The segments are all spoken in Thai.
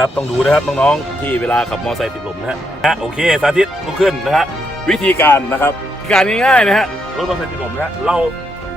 นะครับ ต้องดูนะครับน้องๆที่เวลาขับมอเตอร์ไซค์ติดลมนะฮะนะโอเคสาธิตลุกขึ้นนะฮะวิธีการนะครับการง่ายๆนะฮะรถมอเตอร์ไซค์ติดลมนะฮะเรา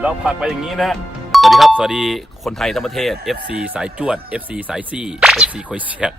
เราผลักไปอย่างนี้นะฮะสวัสดีครับ สวัสดีคนไทยทั้งประเทศ FC สายจวด FC สายซี่ FC คอยเสียก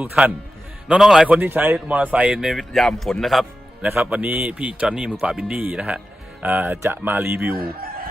ทุกๆท่าน น้องๆหลายคนที่ใช้มอเตอร์ไซค์ในยามฝนนะครับนะครับ วันนี้พี่จอห์นนี่มือป่าบินดี้นะฮะจะมารีวิว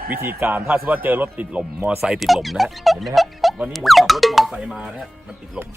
วิธีการถ้าสมมติว่าเจอรถติดลมมอเตอร์ไซค์ติดลมนะฮะเห็นไหมฮะ วันนี้ผมขับรถมอเตอร์ไซค์มานะฮะมันติดลม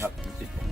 ครับมันติดลม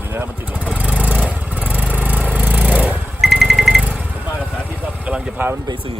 นี่นะครับมันติดลมผมมากับสาธิตครับกำลังจะพามันไปสื่อ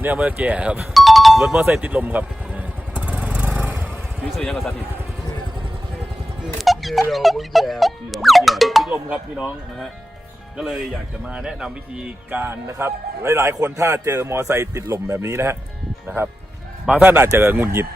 เนี่ยเมื่อแก่ครับ รถมอเตอร์ไซค์ติดลมครับพี่สื่อยังกับสาธิตนี่เราเพิ่งแย่พี่น้องไม่เกี่ยวพิดลมครับพี่น้องนะฮะ ก็เลยอยากจะมาแนะนำวิธีการนะครับ หลาย ๆ คนถ้าเจอมอไซค์ติดหล่มแบบนี้นะฮะนะครับ บางท่านอาจจะงุดหงิด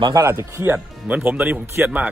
บางท่านอาจจะเครียด เหมือนผมตอนนี้ผมเครียดมาก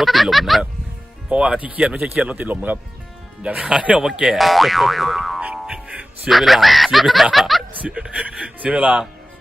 รถติดหล่มนะครับ เพราะว่าที่เครียดไม่ใช่เครียดรถติดหล่มครับอยากให้เอามาแก่เสียเวลาเสียเวลาเสียเวลา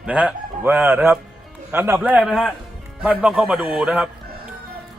นะฮะว่านะครับอันดับแรกนะฮะท่านต้องเข้ามาดูนะครับ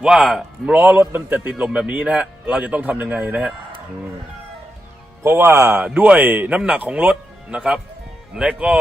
ว่าล้อรถมันจะติดลมแบบนี้นะฮะเราจะต้องทำยังไงนะฮะอืม เพราะว่าด้วยน้ำหนักของรถนะครับ และก็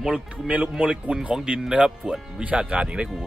โมเลกุลโมเลกุลของดินนะครับปวดวิชาการอย่างได้กู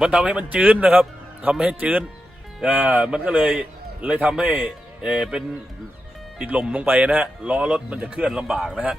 มันทำให้มันจืดนะครับทำให้จืดอ่ามันก็เลยเลยทำให้เเป็นติดลมลงไปนะฮะล้อรถมันจะเคลื่อนลำบากนะฮะ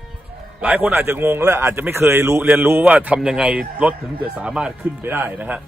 หลายคนอาจจะงงและอาจจะไม่เคยรู้เรียนรู้ว่าทำยังไงรถถึงจะสามารถขึ้นไปได้นะฮะ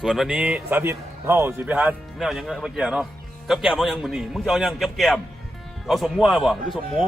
ส่วนวันนี้สาธิตเท่าสิไปหาแนวยังเมื่อกี้เนาะ กับแกมเอายังมือนี่มึงจะเอายังกับแกมเอาสมมั่วบ่หรือสมหมู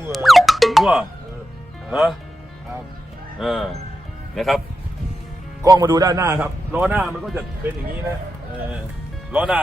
มั่วสมมั่วฮะครับเออนะครับกล้องมาดูด้านหน้าครับล้อหน้ามันก็จะเป็นอย่างนี้นะเออล้อหน้า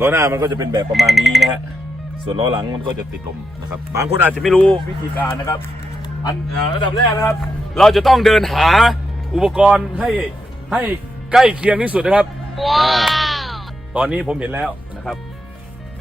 ล้อหน้ามันก็จะเป็นแบบประมาณนี้นะฮะส่วนล้อหลังมันก็จะติดลมนะครับบางคนอาจจะไม่รู้วิธีการนะครับ อันอ่าระดับแรกนะครับ เราจะต้องเดินหาอุปกรณ์ให้ให้ ใกล้เคียงที่สุดนะครับอ่าตอนนี้ผมเห็นแล้วนะครับ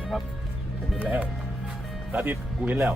นะครับผมเห็นแล้วสาธิตกูเห็นแล้ว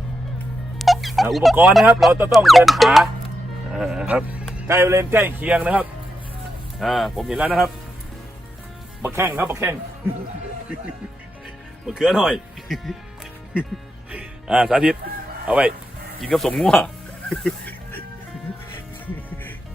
อ่าอุปกรณ์นะครับ เราจะต้องเดินหาอ่าครับใกล้เลนใกล้เคียงนะครับอ่าผมเห็นแล้วนะครับบักแข้งครับบักแข้งมะเขือหน่อย อ่าสาธิต เอาไว้กินกับสมงัว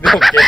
นี่ผมเก่ง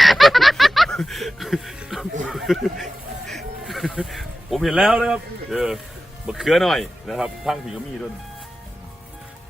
ผมเห็นแล้วนะครับ เออมะเขือหน่อยนะครับทั้งผีก็มีด้วย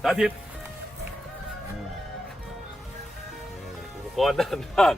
สาธิตอุปกรณ์ด้านด้าน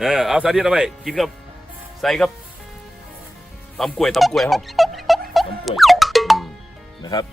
เออเอาสาธิตเอาไปกินกับใส่กับตำกล้วยตำกล้วยห้องน้ำกล้วยนะครับ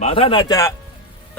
บางท่านอาจจะ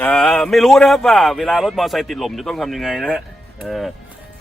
อ่าไม่รู้นะครับว่าเวลารถมอเตอร์ไซค์ติดลมจะต้องทำยังไงนะฮะ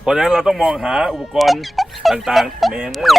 เออเพราะฉะนั้นเราต้องมองหาอุปกรณ์ต่างๆแมงเออ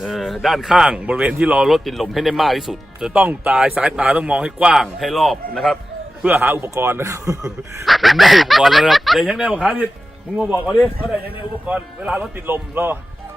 เออด้านข้างบริเวณที่รอรถติดลมให้ได้มากที่สุด จะต้องตายสายตาต้องมองให้กว้างให้รอบนะครับ เพื่อหาอุปกรณ์นะครับผมได้อุปกรณ์แล้วนะครับแต่ยังได้บอกครับพี่มึงมาบอกก่อนดิเขาได้ยังได้อุปกรณ์เวลารถติดลมเรา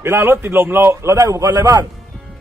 เวลารถติดลมเราเราได้อุปกรณ์อะไรบ้าง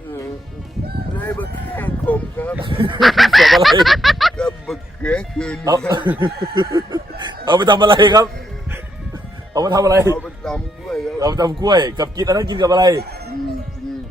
เออได้บักแข้งผมครับเกี่ยวกับอะไรกับบักเขือคืนเอาเอาไปทำอะไรครับ เอาไปทำอะไร เอาไปตำด้วยครับเอาไปทำกล้วยกับกินอันนั้นกินกับอะไรอืมอืม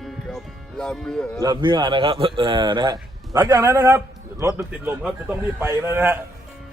อืมครับลามเรือครับลำเนื้อนะครับ เออนะฮะหลังจากนั้นนะครับรถมันติดลมครับจะต้องรีบไปแล้วนะฮะ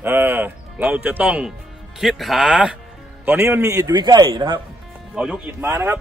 เออเราจะต้องคิดหา ตอนนี้มันมีอิฐอยู่ใกล้ๆนะครับ เรายกอิฐมานะครับ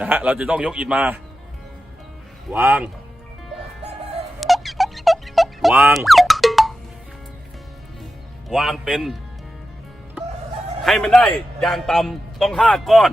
นะฮะเราจะต้องยกอิฐมา วาง วาง วางเป็น ให้มันได้อย่างต่ำต้องห้าก้อน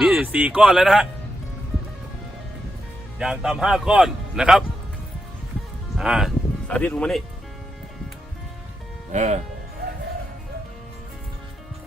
นี่สี่ก้อนแล้วนะฮะอย่างต่ำห้าก้อนนะครับ อ่า สาธิตลงมานี่เออ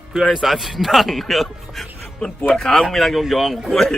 เพื่อให้สาธิตนั่งครับมันปวดขามึงไม่นั่งยองๆกล้วย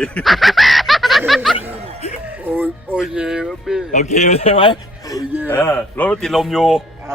โอ้ยโอเคครับพี่โอเคใช่ไหมโอเคเออรถมันติดลมอยู่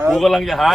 กูกำลังจะหา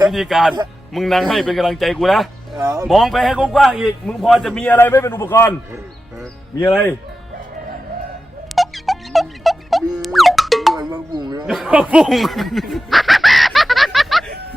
วิธีการ มึงนั่งให้เป็นกำลังใจกูนะครับมองไปให้กว้างๆอีก มึงพอจะมีอะไรไหม่เป็นอุปกรณ์ มีอะไรมีปุ้ง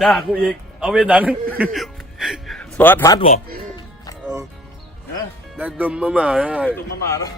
ด่ากูอีก เอาเป็นหนัง สวัสดพัดบอกเอาได้ดมมาหมาได้ตุ้มมามาแล้ว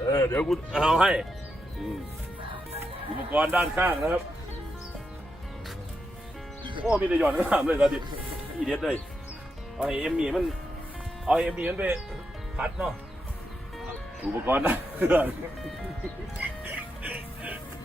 เออเดี๋ยวกูเอาให้ อุปกรณ์ด้านข้างนะครับ โอ้มีแต่หย่อนข้ามเลยกระดิอีเด็ดเลยเอาไอเอ็มมีมันเอาไอเอ็มมีมันไปพัดเนาะอุปกรณ์ด้านข้าง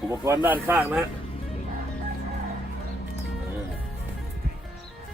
อุปกรณ์ด้านข้างนะฮะ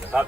นะครับ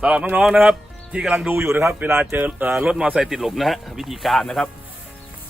สำหรับน้องๆนะครับ ที่กำลังดูอยู่นะครับ เวลาเจอรถมอเตอร์ไซค์ติดหลมนะฮะวิธีการนะครับ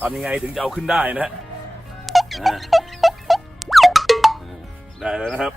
ทำยังไงถึงจะเอาขึ้นได้นะฮะได้แล้วนะครับ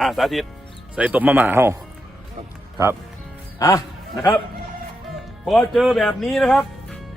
อ่าสาธิตใส่ตบมะหมาเฮาครับอะนะครับ พอเจอแบบนี้นะครับ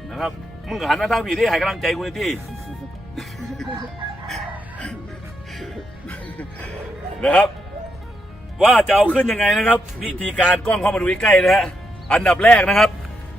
นะครับมึงก็หันมาทางผีที่ให้กำลังใจกูหน่อยที่นะครับ ว่าจะเอาขึ้นยังไงนะครับ วิธีการกล้องเข้ามาดูใกล้ๆนะฮะอันดับแรกนะครับ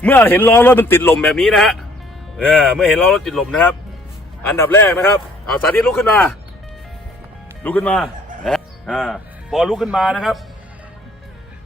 เมื่อเห็นล้อรถมันติดลมแบบนี้นะฮะเออเมื่อเห็นล้อรถติดลมนะครับ อันดับแรกนะครับ เอาสาธิตลุกขึ้นมาลุกขึ้นมานะอ่าพ อลุกขึ้นมานะครับ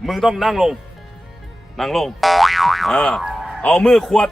มึงต้องนั่งลง นั่งลงอ่าเอามือขวด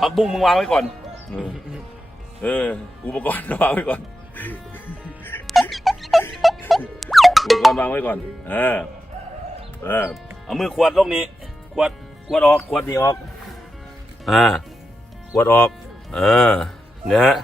ผักบุ้งมึงวางไว้ก่อน เออ อุปกรณ์วางไว้ก่อน อุปกรณ์วางไว้ก่อน เออ เออ เอามือขวดลงนี้ ขวด ขวดออก ขวดนี้ออก อ่า ขวดออก เออ เนี่ยฮะ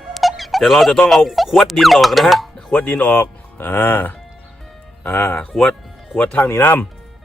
แต่เราจะต้องเอาขวดดินออกนะฮะ ขวดดินออก อ่า อ่าขวดขวดทางหนีน้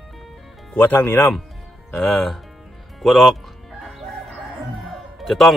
ำขวดทางหนีน้ำเออขวดออก จะต้อง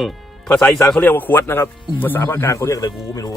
ภาษาอีสานเขาเรียกว่าขวดนะครับ ภาษาภาคกลางเขาเรียกอะไรกูไม่รู้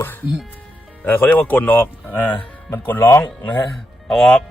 เออเขาเรียกว่ากลนออกอ่ามันกลนร้องนะฮะเอาออก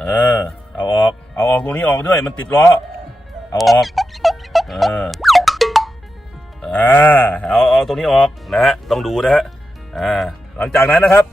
เออเอาออกเอาออกตรงนี้ออกด้วย มันติดล้อเอาออกเอออ่าเอาเอาตรงนี้ออกนะฮะต้องดูนะฮะอ่าหลังจากนั้นนะครับ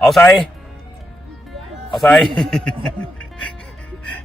เอาใส่ เอาใส่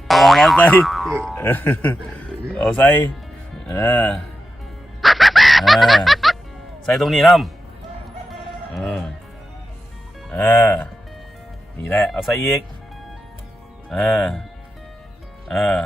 เอาเอาใส่ เอาใส่อ่าอ่าใส่ตรงนี้น้ำอืมอ่านี่แหละ เอาใส่อีกอ่าอ่า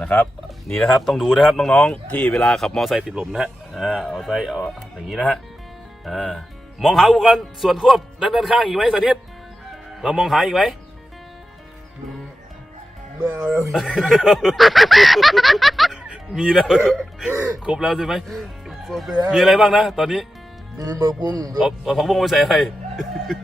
นะครับนี่นะครับต้องดูนะครับน้องๆที่เวลาขับมอเตอร์ไซค์ติดลมนะฮะอ่าเอาใส่เอาอย่างนี้นะฮะอ่ามองหาอุปกรณ์ส่วนควบด้านด้านข้างอีกไหมสาธิต เรามองหาอีกไหมไม่เอาแล้วมีแล้ว ครบแล้วใช่ไหมพอไปแล้วมีอะไรบ้างนะ ตอนนี้ มีมะพุ่งเอาเอาผักบุ้งไปใส่อะไร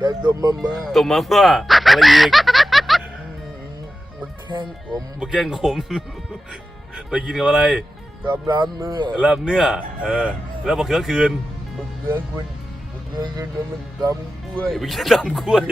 ได้ดมมาหมาต้มมาม่าอะไรอีกมันแข้งผมบุกแก้งขม ไปกินกับอะไรกับน้ำเนื้อลาบเนื้อ เออ แล้วมะเขือคืนมันเกลือคุณมันเกลือคุณแล้วมันดำกล้วย ไปกินตำกล้วย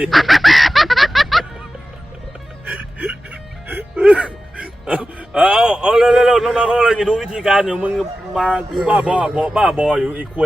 เอาเอาเอาเร็วเร็วเร็วน้องๆเขากำลังจะดูวิธีการอยู่มึงมากูบ้าบอบอบ้าบออยู่อีกเคว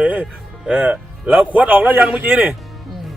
เออแล้วขวดออกแล้วยังเมื่อกี้นี่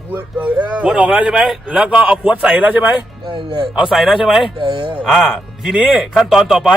ขวดออกแล้วขวดออกแล้วใช่ไหมแล้วก็เอาขวดใส่แล้วใช่ไหมได้เลยเอาใส่แล้วใช่ไหมได้แล้วอ่า ทีนี้ขั้นตอนต่อไป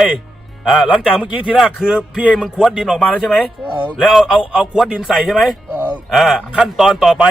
อ่าหลังจากเมื่อกี้ทีแรกคือพี่ให้มึงขวดดินออกมาแล้วใช่ไหมครับแล้วเอาเอาเอาขวดดินใส่ใช่ไหมครับอ่าขั้นตอนต่อไป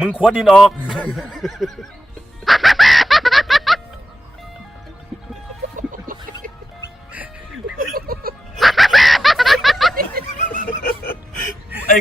มึงขวดดินออก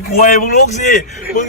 ควยมึงลุกสิ มึง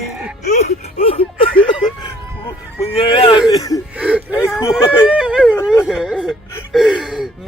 มึงเงยหน้าสิไอ้ควย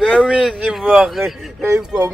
น้าพี่จะบอกให้ให้ผม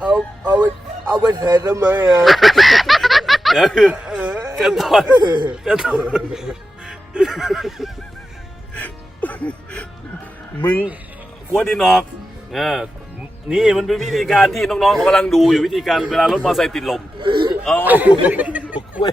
เอาเอาไปเอาไปใส่ทำไมอะเดี๋ยวคือขั้นตอนขั้นตอนมึงกลัวดินออกเออนี่มันเป็นวิธีการที่น้องๆเขากำลังดูอยู่วิธีการเวลารถมอเตอร์ไซค์ติดลม เอาเอากล้วย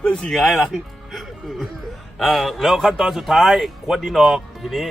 เป็นสีง่ายหลังอ่าแล้วขั้นตอนสุดท้ายควนดินออกทีนี้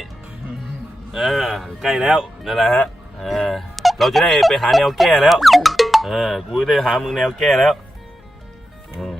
เออใกล้แล้วนั่นแหละฮะเออเราจะได้ไปหาแนวแก้แล้วเออกูได้หามึงแนวแก้แล้วอืม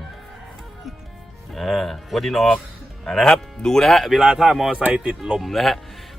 เออวัดดินออกอ่านะครับ ดูนะฮะเวลาถ้ามอไซค์ติดลมนะฮะ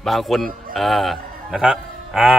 บางคนอ่านะครับ อ่า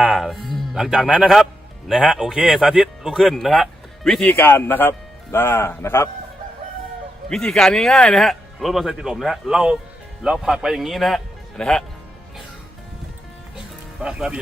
หลังจากนั้นนะครับนะฮะโอเค สาธิตลุกขึ้นนะฮะ วิธีการนะครับน่านะครับ วิธีการง่ายๆนะฮะรถมอเตอร์ไซค์ติดลมนะฮะเราเราผลักไปอย่างนี้นะฮะนะฮะมามาดิ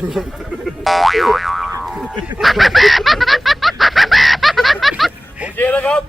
โอเคนะครับ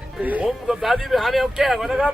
ผมกับสาธิตไปหาแนวแก้ก่อนนะครับ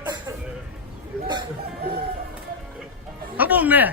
พักบุ้งเนี่ย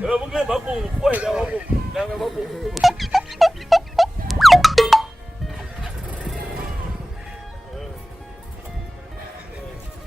เออมึงเล่นผักบุ้งกล้วยแล้วผักบุ้งแล้วไงผักบุ้ง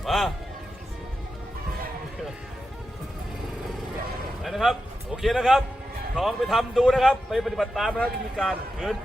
มาไปนะครับ โอเคนะครับลองไปทำดูนะครับ ไปปฏิบัติตามนะครับวิธีการขึ้น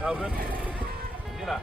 ก้าขึ้นนี่แหละ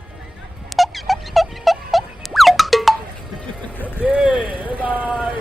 โอเคบ๊ายบาย